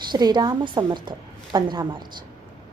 श्रीराम समर्थ पंधरा मार्च.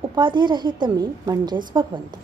उपाधिरहित मी म्हणजेच भगवंत.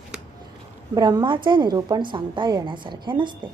ब्रह्माचे निरूपण सांगता येण्यासारखे नसते.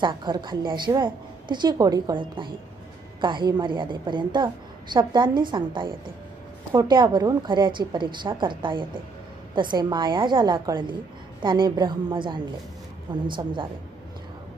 साखर खाल्ल्याशिवाय तिची गोडी कळत नाही. काही मर्यादेपर्यंत शब्दांनी सांगता येते. खोट्यावरून खऱ्याची परीक्षा करता येते. तसे माया ज्याला कळली त्याने ब्रह्म जाणले म्हणून समजावे.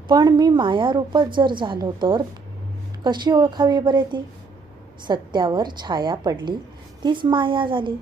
पण मी मायारूपच जर झालो तर कशी ओळखावी बरे ती? सत्यावर छाया पडली. तीच माया झाली.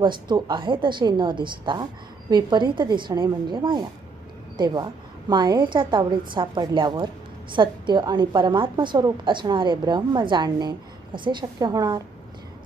वस्तू आहे तशी न दिसता विपरीत दिसणे म्हणजे माया. तेव्हा मायेच्या तावडीत सापडल्यावर सत्य आणि परमात्म स्वरूप असणारे ब्रह्म जाणणे कसे शक्य होणार?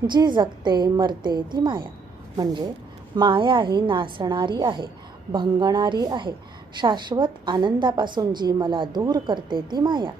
जी जगते मरते ती माया. म्हणजे माया ही नासणारी आहे भंगणारी आहे. शाश्वत आनंदापासून जी मला दूर करते ती माया.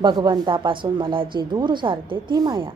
भगवंतापासून मला जी दूर सारते ती माया.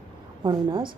म्हणूनच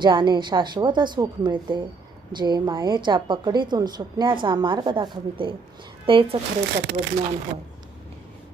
ज्याने शाश्वत सुख मिळते जे मायेच्या पकडीतून सुटण्याचा मार्ग दाखविते तेच खरे तत्त्वज्ञान होय.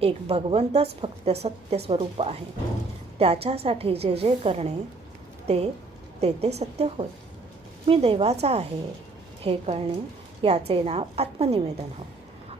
एक भगवंतच फक्त सत्य स्वरूप आहे. त्याच्यासाठी जे जे करणे ते ते ते सत्य होय. मी देवाचा आहे हे कळणे याचे नाव आत्मनिवेदन होय.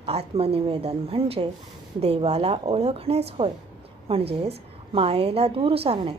आत्मनिवेदन म्हणजे देवाला ओळखणेच होय. म्हणजेच मायेला दूर सारणे.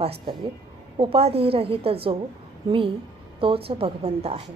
वास्तविक उपाधिरहित जो मी तोच भगवंत आहे.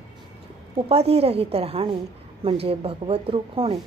उपाधिरहित राहणे म्हणजे भगवत रूप होणे.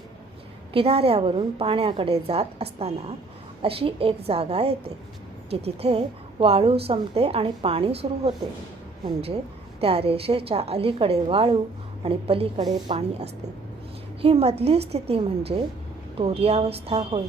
किनाऱ्यावरून पाण्याकडे जात असताना अशी एक जागा येते की तिथे वाळू संपते आणि पाणी सुरू होते. म्हणजे त्या रेषेच्या अलीकडे वाळू आणि पलीकडे पाणी असते. ही मधली स्थिती म्हणजे तुर्यावस्था होय.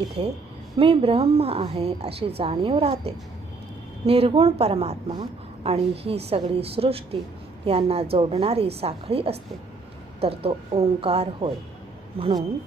इथे मी ब्रह्म आहे अशी जाणीव राहते. निर्गुण परमात्मा आणि ही सगळी सृष्टी यांना जोडणारी साखळी असते. तर तो ओंकार होय. म्हणून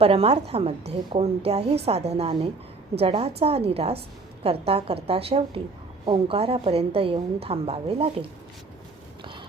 परमार्थामध्ये कोणत्याही साधनाने जडाचा निरास करता करता शेवटी ओंकारापर्यंत येऊन थांबावे लागेल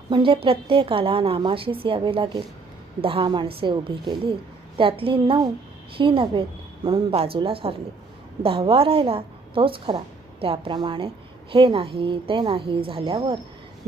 म्हणजे प्रत्येकाला नामाशीच यावे लागेल दहा माणसे उभी केली त्यातली नऊ ही नव्हेत म्हणून बाजूला सारली. दहावा राहिला तोच खरा. त्याप्रमाणे हे नाही ते नाही झाल्यावर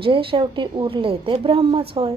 जे शेवटी उरले ते ब्रह्मच होय.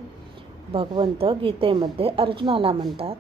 भगवंत गीतेमध्ये अर्जुनाला म्हणतात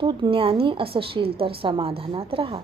तू ज्ञानी असशील तर समाधानात राहा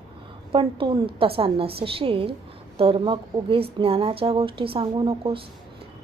पण तू तसा नसशील तर मग उगीच ज्ञानाच्या गोष्टी सांगू नकोस.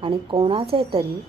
आणि कोणाचे तरी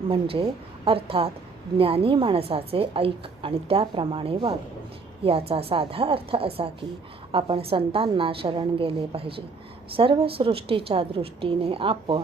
म्हणजे अर्थात ज्ञानी माणसाचे ऐक आणि त्याप्रमाणे वाग. याचा साधा अर्थ असा की आपण संतांना शरण गेले पाहिजे. सर्व सृष्टीच्या दृष्टीने आपण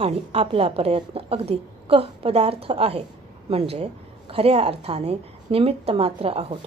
आणि आपला प्रयत्न अगदी कह पदार्थ आहे. म्हणजे खऱ्या अर्थाने निमित्त मात्र आहोत.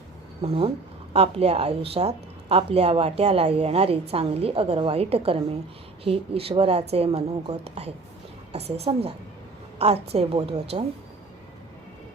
म्हणून आपल्या आयुष्यात आपल्या वाट्याला येणारी चांगली अगर वाईट कर्मे ही ईश्वराचे मनोगत आहे. असे समजा. आजचे बोधवचन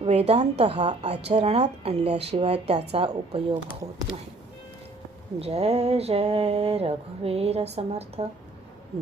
वेदांत हा आचरणात आणल्याशिवाय त्याचा उपयोग होत नाही. जय जय रघुवीर समर्थ.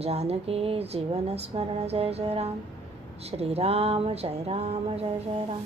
जानकी जीवन स्मरण जय जय राम. श्रीराम जय राम जय जय राम.